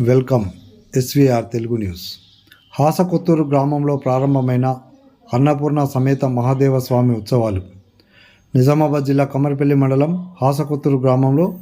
Welcome SVR Telugu news. Hasakotturu గ్రామంలో ప్రారంభమైన అన్నపూర్ణ సమేత మహాదేవ స్వామి ఉత్సవాలు. నిజామాబాద్ జిల్లా కమర్పల్లి మండలం హాసకొత్తూరు గ్రామంలో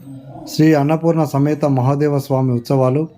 శ్రీ అన్నపూర్ణ సమేత మహాదేవ స్వామి ఉత్సవాలు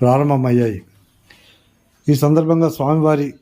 ప్రారంభమయ్యాయి. ఈ సందర్భంగా స్వామివారి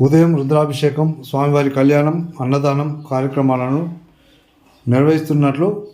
ఉదయం రుద్రాభిషేకం స్వామివారి కళ్యాణం అన్నదానం కార్యక్రమాలను నిర్వహిస్తున్నట్లు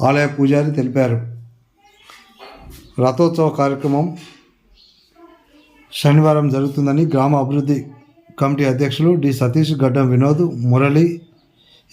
ఆలయ పూజారి తెలిపారు. రథోత్సవ కార్యక్రమం శనివారం జరుగుతుందని గ్రామ అభివృద్ధి కమిటీ అధ్యక్షులు డి. సతీష్ గడ్డం వినోద్ మురళి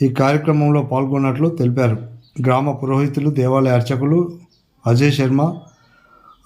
ఈ కార్యక్రమంలో పాల్గొన్నట్లు తెలిపారు. గ్రామ పురోహితులు దేవాలయ అర్చకులు అజయ్ శర్మ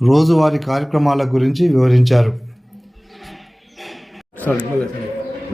రోజువారీ కార్యక్రమాల గురించి వివరించారు.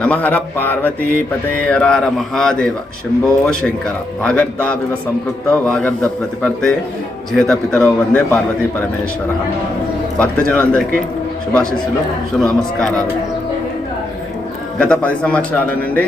నమహర పార్వతీపతే హరార మహాదేవ. శంభో శంకర. వాగర్ధావివ సంపృక్త వాగర్ధ ప్రతిపర్తే జేత పితరో వందే పార్వతీ పరమేశ్వర. భక్తజనులందరికీ శుభాశిస్సులు శుభ నమస్కారాలు గత పది సంవత్సరాల నుండి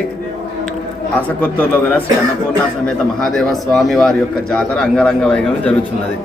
ఆసకొత్తూరులో గల శ్రీ అన్నపూర్ణ సమేత మహాదేవ స్వామి వారి యొక్క జాతర అంగరంగ వైభవం జరుగుతున్నది.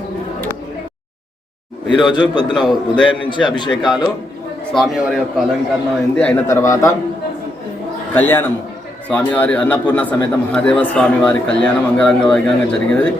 ఈరోజు పొద్దున ఉదయం నుంచి అభిషేకాలు స్వామివారి యొక్క అలంకరణ అయింది. అయిన తర్వాత కళ్యాణము. స్వామివారి అన్నపూర్ణ సమేత మహాదేవ స్వామివారి కళ్యాణం అంగరంగ వైభవంగా జరిగినది.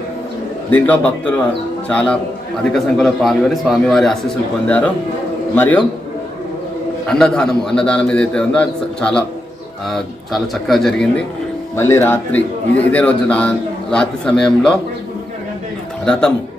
దీంట్లో భక్తులు చాలా అధిక సంఖ్యలో పాల్గొని స్వామివారి ఆశీస్సులు పొందారు. మరియు అన్నదానము అన్నదానం ఏదైతే ఉందో అది చాలా చాలా చక్కగా జరిగింది. మళ్ళీ రాత్రి ఇది ఇదే రోజు నా- రాత్రి సమయంలో రథము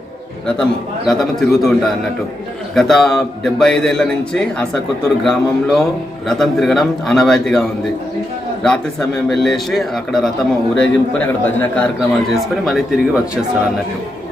రథము రథము తిరుగుతూ ఉంటుంది అన్నట్టు. గత డెబ్బై ఐదేళ్ళ నుంచి అసకొత్తూరు గ్రామంలో రథం తిరగడం ఆనవాయితీగా ఉంది. రాత్రి సమయం వెళ్ళేసి అక్కడ రథము ఊరేగింపుకొని అక్కడ భజన కార్యక్రమాలు చేసుకొని మళ్ళీ తిరిగి వచ్చేస్తారు అన్నట్టు.